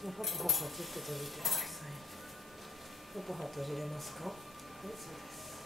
じゃあ、ハトハトちょっと閉じてください。ハトハト閉じれますか？はい、そうです。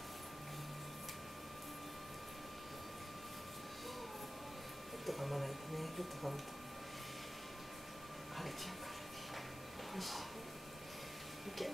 ちょっと噛まないとね、ちょっと噛むと。腫れちゃうからね。よし。オッケ。